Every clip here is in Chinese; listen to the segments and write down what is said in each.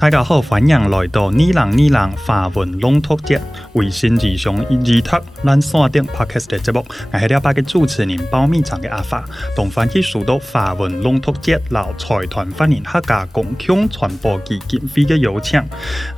大家好，欢迎来到《你人你人》华文龙读节，微信日常日读，咱山顶 podcast 的节目。我是今礼拜嘅主持人包米长的阿发，同翻去数到华文龙读节老财团法人客家共享传播基金会的邀请，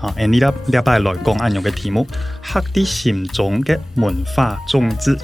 啊，今个礼拜来讲安样嘅题目：客的心中的文化种子。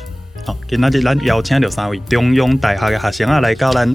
好，今仔日咱邀请到三位中央大学的学生啊，来到咱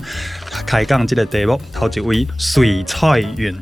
开讲这个题目。头一位，水彩云。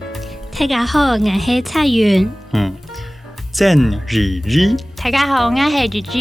大家好，我是蔡云。嗯，郑日日。大家好，我是朱朱。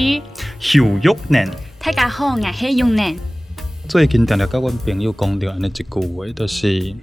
肖玉能。大家好，我是杨能。最近常常跟阮朋友讲到安尼一句话，就是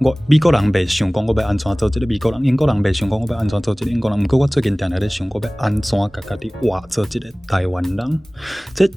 我美国人未想讲我要安怎做一个美国人，英国人未想讲我要安怎做一个英国人。不过我最近常在咧想，我要安怎格家己活做一个台湾人？即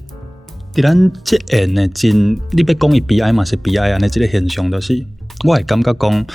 在咱即现个真，你要讲伊悲哀嘛是悲哀，安尼即个现象，就是我会感觉讲。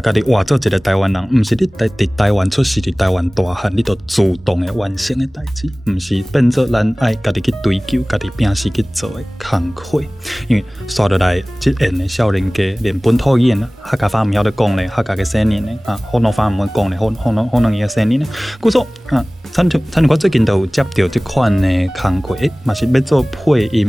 家家己活做一个台湾人，毋是你在伫台湾出世，伫台湾大汉，你都自动诶完成诶代志，毋是变作咱爱家己去追求、家己拼死去做诶工作。因为刷落来，即闲诶少年家连本土语言，客家话唔晓得讲咧，客家嘅声音咧，啊，汉人话毋会讲咧，汉汉汉人嘅声音咧。故说啊，参团参团，我最近都有接到即款的工课，哎，嘛是要做配音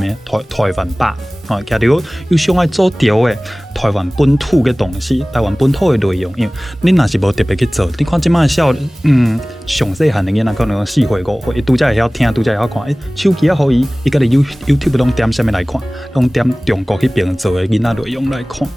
的台台湾版。吼，加如又想爱做调诶，台湾本土嘅东西，台湾本土嘅内容，因为恁若是无特别去做。你看即卖年，嗯，上细汉诶囡仔可能四岁五岁，拄则会晓听，拄则会晓看。诶，手机也互伊，伊家己 YouTube 拢点啥物来看，拢点中国迄边做诶囡仔内容来看。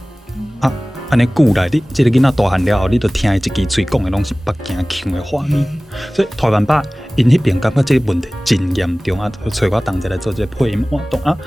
啊，安尼古来，你即个囡仔大汉了后，你都听伊一支嘴讲的拢是北京腔的话。所以台湾爸因迄边感觉即个问题真严重啊，找我同齐来做即个配音活动啊。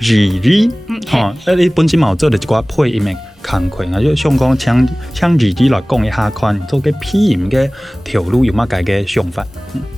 字字，哈！啊，你本身嘛有做着一寡配音的工课，啊，就想讲，请请字字来讲一下看，做个配音嘅条路有嘛家嘅想法？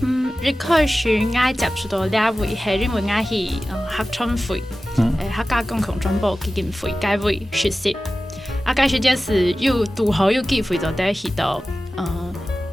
嗯，一开始我接触到两位系因为我是嗯合唱会，嗯，客家共同传播基金会嘅一位实习啊，该时间是又大好又机会就带去到嗯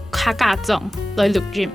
客家中来录音。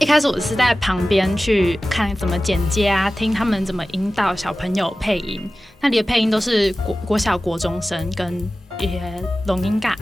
一开始我是在旁边去看怎么剪接啊，听他们怎么引导小朋友配音。那里的配音都是国国小、国中生跟一些聋音嘎。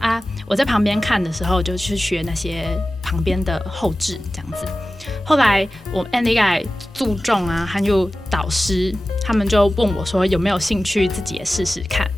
啊，我在旁边看的时候，就去学那些旁边的后置这样子。后来我 Andy 咖注重啊，还有导师他们就问我说有没有兴趣自己也试试看。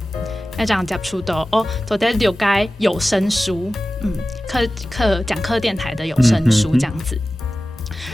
爱这样讲出的哦，做在有该有声书，嗯，课课讲课电台的有声书这样子，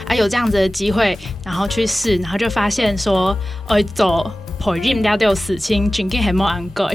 啊，有这样子的机会，然后去试，然后就发现说，呃，做 p o o 了都有死清 d r i n k i 很莫昂贵，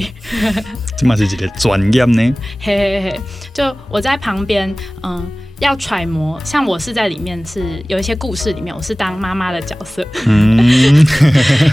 这嘛是一个专业呢？嘿嘿嘿，就我在旁边，嗯。要揣摩，像我是在里面是有一些故事里面，我是当妈妈的角色，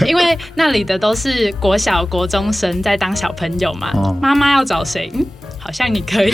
因为那里的都是国小国中生在当小朋友嘛。妈妈要找谁？好像你可以。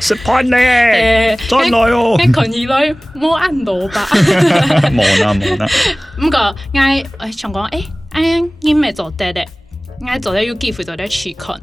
是 叛呢？再来哦！你困伊来摸按头吧。无呐无呐。唔个哎想讲哎哎，你咪做得咧，哎做得要机会做得去看。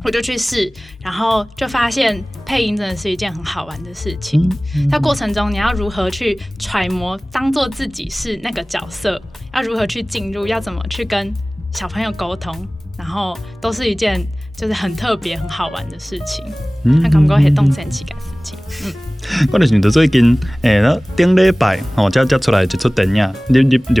我就去试，然后就发现配音真的是一件很好玩的事情。在过程中，你要如何去揣摩，当做自己是那个角色，要如何去进入，要怎么去跟小朋友沟通，然后都是一件就是很特别、很好玩的事情。嗯。那搞不过些动山起盖事情。嗯。我就是想到最近，哎，了顶礼拜吼，才才出来一出电影，日日日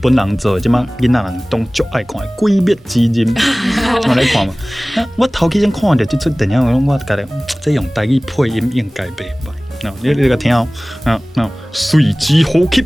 本人做，即摆囡仔人当足爱看《鬼灭之刃》，有 来看嘛？我头几先看到即出电影，我讲我感觉这样台语配音应该袂歹。喏，你你个听哦，喏那水机呼吸，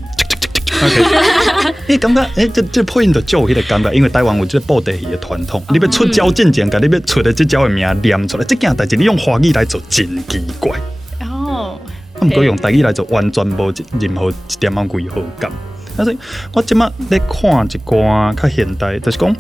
你 感觉欸，这这配音就有迄个感觉，因为台湾有即个宝地戏的传统。你要出招之前，甲你要出的即招的名念出来，即件代志你用华语来做真奇怪哦。毋过用台语来做，完全无任何一点仔违和感。但是，我即马咧看一寡较现代，就是讲，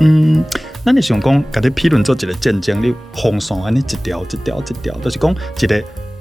嗯，咱你想讲，甲你评论做一个战争，流，风扇安尼一条一条一条，就是讲一个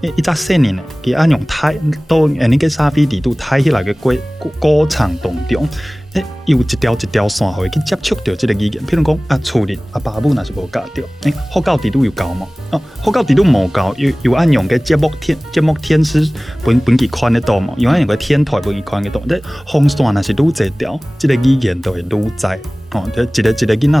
一一个信年，伊安用太都安尼个咖啡地图太起来个过过场当中。诶、伊有一条一条线，互伊去接触着这个语言。譬如讲，啊，厝里啊，爸母若是无教着，诶，佛教地度有教无？哦，佛教地度无教，又又按用个节目天节目天师本本集看得多嘛，用按用个天台本集看得多，这风扇若是愈侪条，这个语言都会愈在。哦，这一个一个囡仔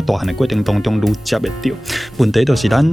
大汉的过程当中愈接袂着。问题就是咱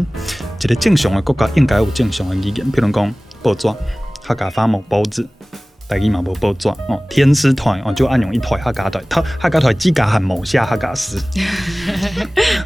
一个正常诶国家应该有正常诶语言。譬如讲，报纸、客家话无报纸。大家嘛无报装哦，天使团哦，就按用一台黑家带，他黑胶带指甲含毛线黑胶丝，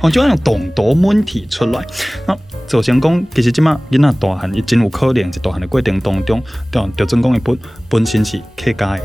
我 就按用动多问题出来。那做成讲，其实即马囡仔大汉，伊真有可能在大汉的过程当中，对，就真空的不本身是客家的，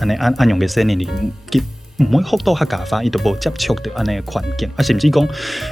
安尼按按用个生理里，每每幅度黑家化，伊都无接触着安尼的环境，啊，甚至讲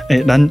诶咱。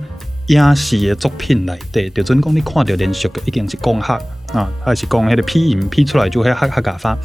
影视的作品内底，就准讲你看到连续嘅，已经是讲客啊，还是讲迄个配音 P 出来就迄个客家话。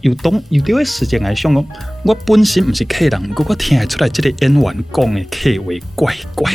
又当又了，时间来想讲，我本身毋是客人，不过我听会出来即个演员讲的客话怪怪，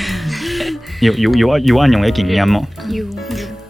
又又又啊又安样嘅经验哦。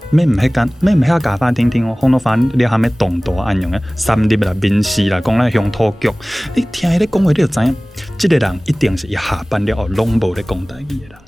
咩唔许讲，咩唔许讲，客家话听听哦。放到反你喊咩动大安样嘅，三立啦、面试啦，讲来乡土剧，你听迄个讲话你就知影，这个人一定是伊下班了，拢无咧讲台语嘅人。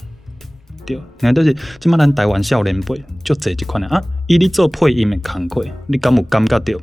对，然后都是即马咱台湾少年辈足侪即款人啊，伊咧做配音的工作，你敢有感觉到？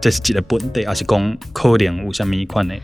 这是一个本地，还是讲可能有啥物款的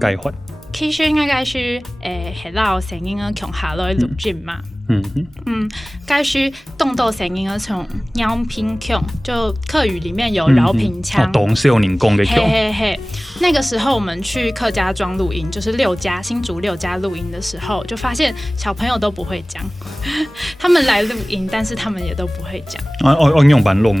解法？其实应该是诶，学到声音啊，从下来录径嘛。嗯哼，嗯，该是动到声音而从绕平腔，就客语里面有饶平腔。懂都是用人工的。嘿嘿嘿，那个时候我们去客家庄录音，就是六家新竹六家录音的时候，就发现小朋友都不会讲，他们来录音，但是他们也都不会讲。哦哦哦，用板弄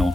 哦。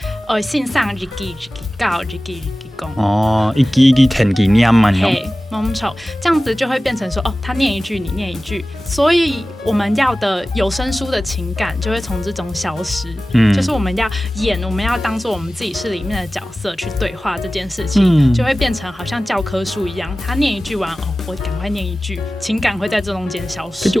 哦，先上一级一级告，一级一级讲。哦，一级一级听，一级念嘛，你。m o 这样子就会变成说哦，他念一句，你念一句，所以我们要的有声书的情感就会从这种消失。嗯，就是我们要演，我们要当做我们自己是里面的角色去对话这件事情，就会变成好像教科书一样，他念一句完哦，我赶快念一句，情感会在这中间消失。就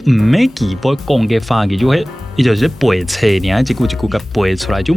唔系几多讲嘅话，佢就会伊就是背册，然后一句一句咁背出来，就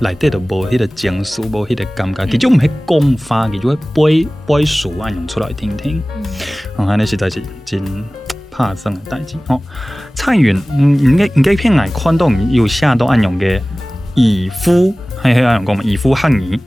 内底就无迄个情绪，无迄个感觉。佢就唔系讲话，佢就会背背书啊出来听听，我那实在是真怕生代际哦。蔡云，嗯，应该应该偏爱宽到有下到暗用的姨夫，系系暗用讲嘛，姨夫汉语。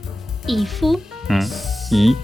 姨夫，嗯，姨。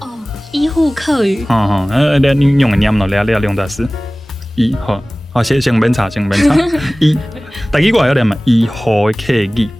哦，医护客语。啊啊，你用的念喏，你来两杂字，姨好，好先先边查先边查，姨，大奇怪有点嘛？姨好客气。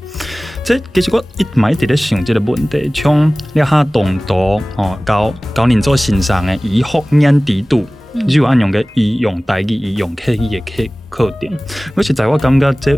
即其实我一买直咧想即个问题，像了下当当吼，交交人做欣赏的以酷眼低度，就按用个以用代以以用刻意的刻刻点。我现在我感觉即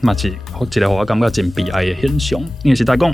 嘛是一个我感觉真悲哀的现象，因为实在讲。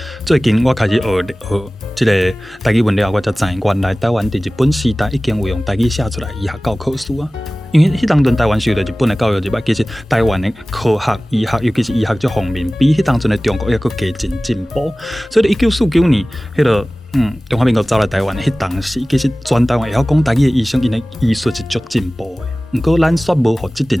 最近我开始学学这个台语文了，我才知原来台湾在日本时代已经有用台语写出来医学教科书啊。因为迄当阵台湾受到日本的教育，就嘛其实台湾的科学、医学，尤其是医学这方面，比迄当阵的中国还佫加进进步。所以一九四九年，迄个嗯，中华人民国走来台湾迄当时，其实全台湾会晓讲台语的医生，因的医术是足进步的。毋过，咱煞无互即阵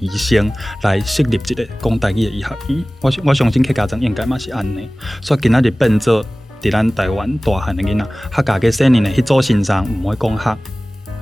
医生来设立一个讲台语嘅医学院。我我相信客家庄应该嘛是安尼，煞今仔日变做伫咱台湾大汉嘅囡仔，客家嘅少年呢去做先生，唔会讲客，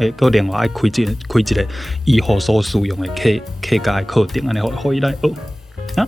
诶，佫另外爱开一开一个医学所使用嘅客客家嘅课程，安尼互互伊来学啊？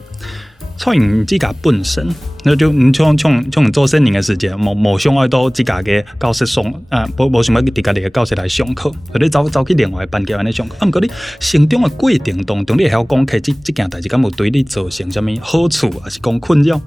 操，你自己本身，那就唔像像像做生意嘅时间，无无想爱到自家嘅教室上，啊，无无想要自家嘅教室来上课，或者走走去另外嘅班级安尼上课。啊，毋过你成长嘅过程当中，你系有讲起即即件代志，敢有对你造成什么好处，还是讲困扰？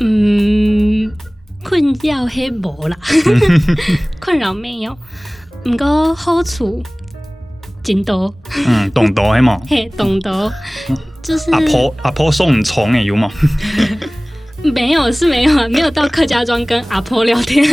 嗯，困扰系无啦，困扰没有，毋过好处真多，嗯，多多系嘛？嘿，多多。就是阿婆阿婆送虫哎有吗？没有是没有啊，没有到客家庄跟阿婆聊天。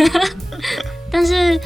但是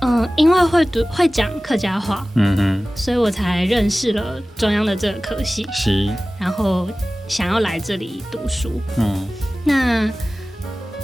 嗯，因为会读会讲客家话，嗯嗯，所以我才认识了中央的这个科系。是，然后想要来这里读书。嗯，那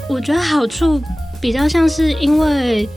我觉得好处比较像是因为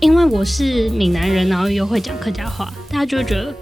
因为我是闽南人，然后又会讲客家话，大家就觉得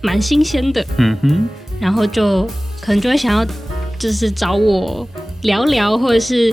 蛮新鲜的。嗯哼。然后就可能就会想要，就是找我聊聊，或者是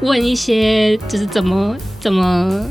问一些，就是怎么怎么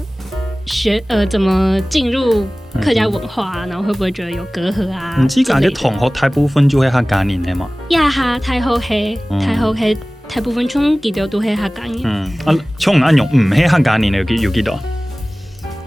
学，呃，怎么进入客家文化，啊，然后会不会觉得有隔阂啊？你自家啲同学大部分就会客家人的嘛？呀哈，太好黑，太好黑。大部分中记得都系客家人，嗯啊，中那种唔系客家人，有几有几多？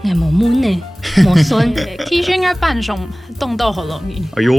哎，冇冇呢，冇算 呢，T 恤应该半胸冻到喉咙易。哎呦，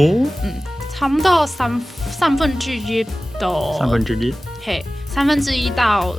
嗯。不多三三分之一到三分之一，嘿，三分之一到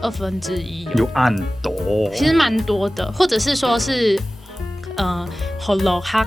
二分之一，有暗多，其实蛮多的，或者是说是，嗯，喉咙哈，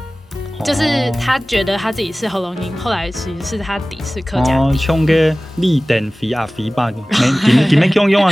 就是他觉得他自己是喉咙音，后来其实是他第一客家。哦，唱个立等飞啊飞吧，用啊？的行？不行？用喉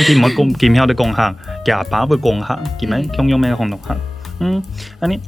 咙行？嗯，那你？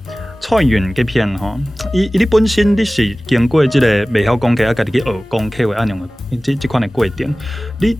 蔡园这片吼，伊伊你本身你是经过即个未晓讲开啊，家己去学讲开话安样个？即即款个过程，你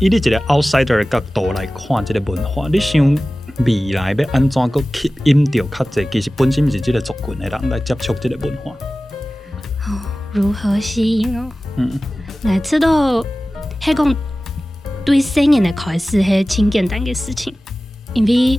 以你一个 outsider 的角度来看即个文化，你想未来要安怎佫吸引到较侪？其实本身是即个族群个人来接触即个文化。哦，如何吸引哦？嗯，来知道，迄讲对新人来开始是真简单嘅事情，因为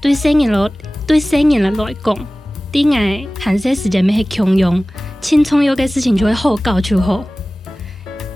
对新人咯，对新人来来讲。顶外，闲时时间咪去穷用，轻松有个事情就会好搞就好。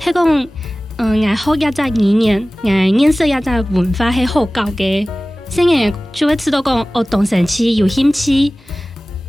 迄个，嗯，爱好个在语言，爱颜色个在文化，系好搞个。先个就会知道讲，哦，东升期、有兴趣，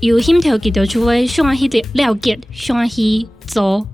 有兴趣件就就会向去了解，向去做。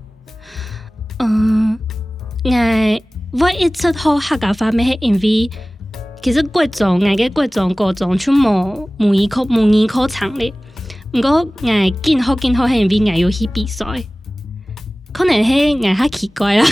嗯，爱我一出好客家话咪去因为，其实各种，爱个各种各种，出莫母语考母语考场嘞。毋过爱見好見好喺入面捱遊戲比赛，可能係爱较奇怪啦。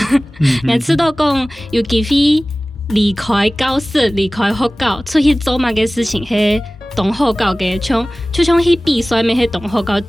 捱黐到講有机会离开教室、离开学校，出去做乜嘅事情係同学校嘅，像就像去比赛，咪係同学校。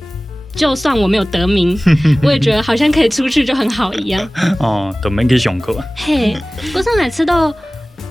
就算我没有得名，我也觉得好像可以出去就很好一样。哦，都没係咁上課。嘿，嗰陣時黐到，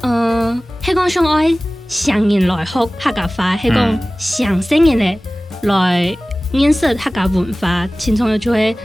嗯，黑講上愛上人来學客家話，黑講上新人嚟。来认识客家文化，轻松的就会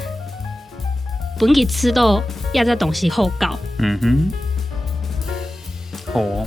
本起吃到一只东西好搞。嗯哼。哦，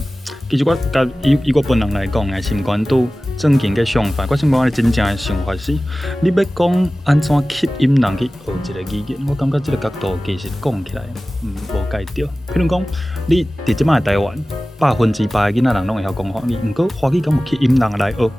其实我甲以以我本人来讲，也是关都正经个想法。我想讲我真正的想法是，你要讲安怎吸引人去学一个语言，我感觉这个角度其实讲起来，嗯，无解掉。譬如讲，你伫即卖台湾，百分之百的囡仔人拢会晓讲华语，毋过华语敢有吸引人来学？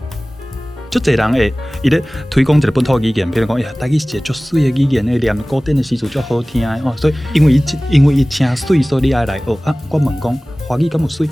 足侪人会伊咧推广一个本土语言，比如讲，哎呀，台语是一个足水的语言，诶念古典的诗词足好听诶吼。所以因为伊，因为伊听水，所以你爱来学。啊，我问讲，华语敢有水？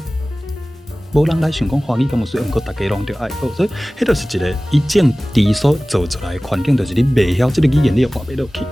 无人来想讲华语敢有水，毋过大家拢着爱学。所以迄个是一个伊降低所做出来环境，就是你袂晓即个语言，你又学袂落去。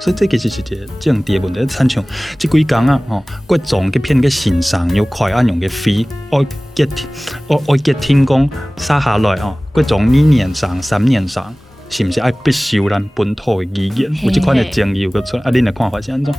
所以这其实是一个政治的问题。参像这几工啊，哦，各种各片个神上，要快按用个飞爱吉天，爱爱吉天公杀下来哦，各种年年上、三年上，是不是爱必修咱本土的语言？有只款的精油，个出，啊，恁的看法是安怎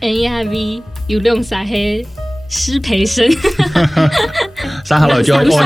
a I V 有两三个师培生，杀 下来就要做，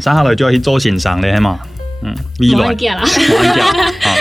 下来就要去做线上嘞，嘛？嗯，未罗，未来啊，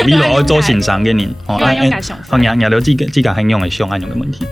未来给 做您，尚的放羊羊聊自个自个很用的相爱用的问题。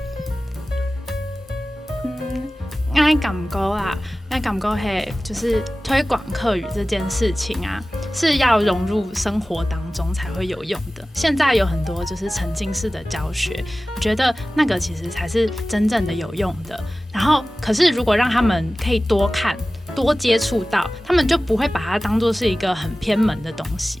嗯，我讲过啦，那，讲过，嘿，就是推广客语这件事情啊，是要融入生活当中才会有用的。现在有很多就是沉浸式的教学，我觉得那个其实才是真正的有用的。然后，可是如果让他们可以多看。多接触到，他们就不会把它当做是一个很偏门的东西。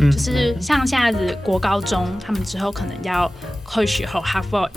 嗯，就是像现在子国高中，他们之后可能要或许会 y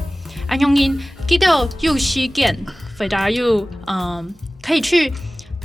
安用音低 e 又 i n 回答又嗯，可以去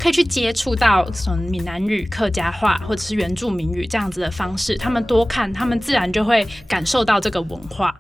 可以去接触到什么闽南语、客家话或者是原住民语这样子的方式，他们多看，他们自然就会感受到这个文化。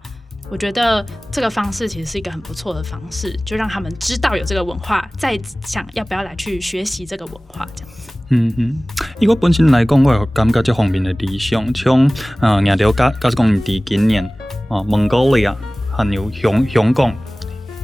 我觉得这个方式其实是一个很不错的方式，就让他们知道有这个文化，再想要不要来去学习这个文化这样嗯哼，我本身来讲，我感觉这方面的理想，像呃，亚洲加加，说讲二今年啊，蒙古里啊，还有香香港、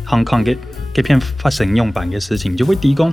香港嘅。隔片发生用板嘅事情，就会提供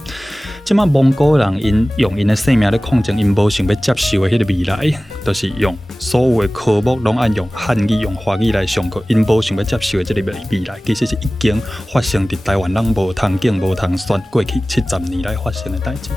即卖蒙古人因用因嘅性命咧抗争，因无想要接受嘅迄个未来，都是用所有嘅科目拢按用汉语、用华语来上课，因无想要接受嘅这个未未来，其实是已经发生伫台湾人无通见、无通算过去七十年来发生嘅代志。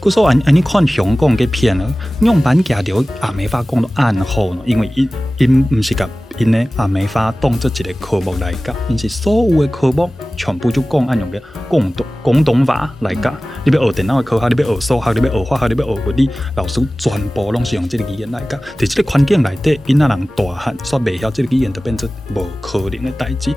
故说，按按你看香港骗片用板加条，也未法讲得安好，因为因因毋是甲。因为也没法当做一个科目来教，因是所有的科目全部就讲按用嘅广东广东话来教。你要学电脑的科学，你要学数学，你要学化学，你要学物理，老师全部拢是用这个语言来教。在这个环境内底，囡仔人大汉，煞未晓这个语言，就变成无可能的代志。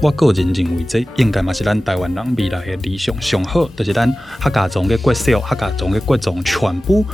我个人认为，这应该嘛是咱台湾人未来嘅理想，上好就是咱客家种的国小、客家种的国中，全部。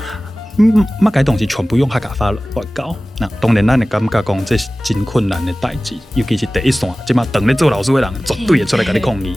嗯，乜该东西全部用客家话来搞。那当然，咱会感觉讲这是真困难的代志，尤其是第一线，即马当咧做老师的人绝对会出来跟你抗议。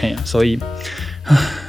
嘿，所以，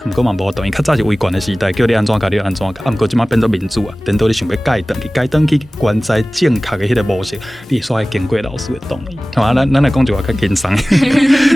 唔过嘛无同，较早是威权的时代，叫你安怎教你就安怎教。啊，唔过即马变做民主啊，等到你想要改，改登去，改登去，关在正确的迄个模式，你煞会经过老师的同意。好啊，咱咱来讲句话较轻松。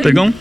就讲，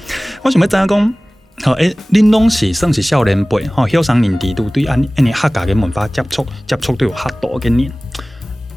我想要知影讲？好诶，恁拢是算是少年辈，吼，学生年纪都对安安尼客家嘅文化接触接触都有较多嘅念。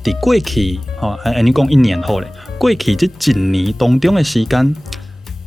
伫过去，吼，安尼讲一年好咧。过去即一年当中嘅时间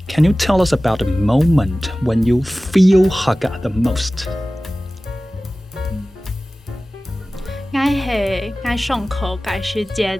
，Can you tell us about the moment when you feel 客家 the most？爱系爱上课改时间。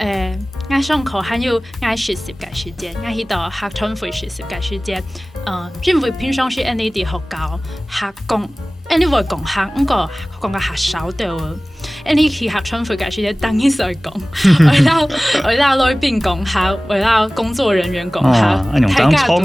誒，我上課還有我學習嘅時間，我喺度學團會學習嘅時間。嗯，因為平常時喺你哋學校學講，喺你會講下，唔過講嘅學少啲喎。喺你去學團會嘅時間，等於再講，為到為到來賓講下，為到工作人員講下，大家講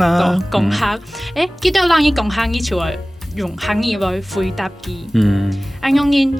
講下。誒，幾多人要講下，你就會用下你來回答佢。嗯，啊，用因。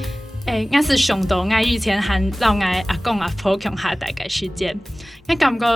哎，我是上岛，我以前喊老爱阿公阿婆穷下大概时间，我感觉，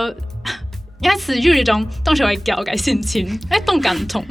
我是有一种当时会叫嘅心情，哎，动感同。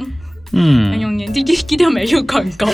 嗯。用年，几几条没有感觉。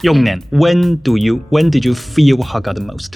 用年，When do you? When did you feel h a g p y the most?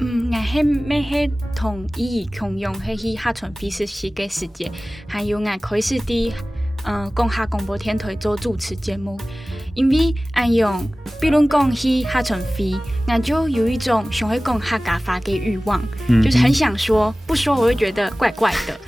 嗯，我系每系同意穷用，系去下村比视世界时间，还有我开始的，呃，共下广播天台做主持节目。因为俺用，比如讲，他哈成飞，俺就有一种想会讲哈嘎发的欲望，就是很想说，不说我会觉得怪怪的。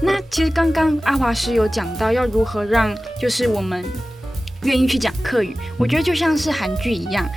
那其实刚刚阿华师有讲到要如何让，就是我们愿意去讲客语。我觉得就像是韩剧一样，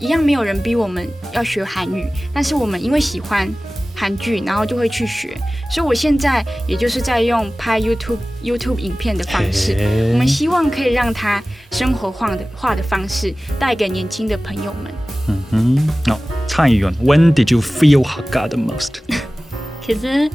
一样没有人逼我们要学韩语，但是我们因为喜欢。韩剧，然后就会去学，所以我现在也就是在用拍 YouTube YouTube 影片的方式，我们希望可以让他生活化的化的方式带给年轻的朋友们。嗯哼，那蔡元 w h e n did you feel h e r t most？其实，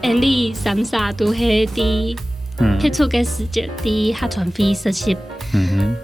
安利上沙都是滴，拍出嘅时间一，下传飞实习。嗯哼，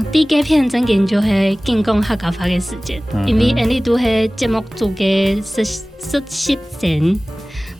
嗯，第一片真紧就是进攻客高发的时间，因为安尼都是节目组的实实习生，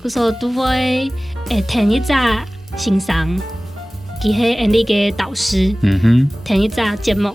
佫说都会诶填一扎欣赏，佢系安尼嘅导师，嗯哼，填一扎节目，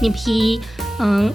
你批，嗯，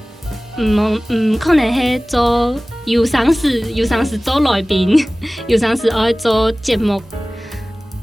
唔嗯，可能系做有上是有上是做来宾，有上是爱做节目，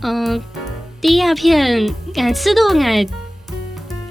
嗯，第二片爱吃都爱。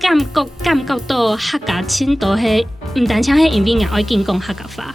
感觉感觉到客家腔都是，唔单像系因为爱讲客家话。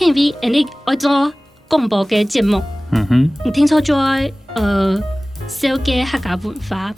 因为，安爱做广播嘅节目，你听错在，呃，小嘅客家文化。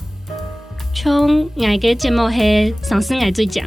从爱嘅节目系，上试爱最讲，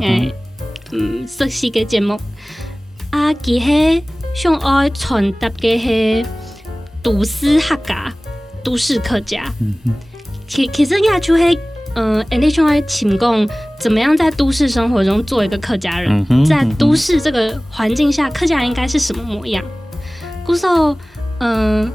爱，嗯，熟悉嘅节目。啊，其实想爱传达嘅系都市客家，都市客家。其其实也出系。嗯，NTY 请供怎么样在都市生活中做一个客家人？在都市这个环境下，客家应该是什么模样？故说，嗯，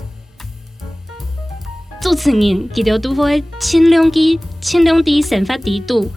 主持人记得杜播前两机、前两的神发地度，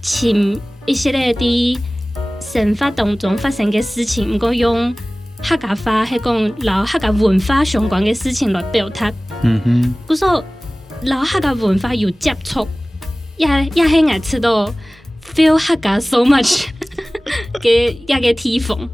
请一系列的神法当中发生嘅事情，唔够用客家话，系讲老客家文化相关嘅事情来表达。嗯哼，故说老客家文化有接触。也也很爱吃到，feel h a p so much，给一个提风。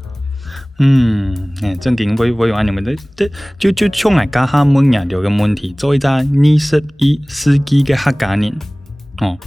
嗯，正经我我用安尼问，就就上来加下问下这个问题。做一个二十一世纪的客家人，哦，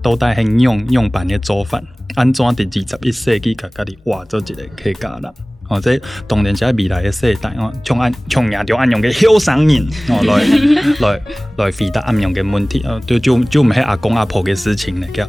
都带很用用笨的做法，安怎伫二十一世纪家家的画做一个客家人？哦，即當然，即未來嘅世代哦，從按從也着按樣嘅後生人哦來來來回答按樣嘅問題哦，就就就唔係阿公阿婆嘅事情嚟嘅，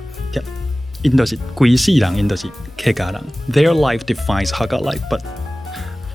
因都是貴世人，因都是客家人。Their life defines Hakka life, but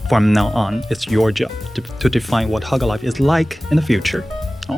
from now on, it's your job to to define what Hakka life is like in the future。哦，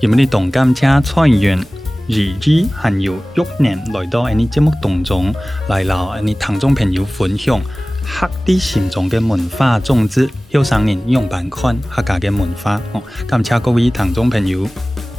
有冇啲動感車菜園？而 G 還要逐年來到呢節目當中，嚟留呢聽眾朋友分享客啲禪宗嘅文化種子，後生人用板看客家嘅文化。哦，感謝各位聽眾朋友。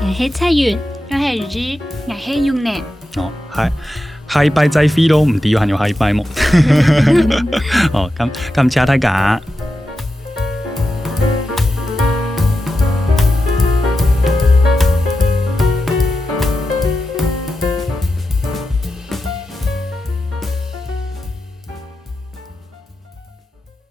我係蔡元，我係 G，我係用年。哦，係。係拜祭飛咯，唔知要行要係拜麼？哦，咁咁請大家。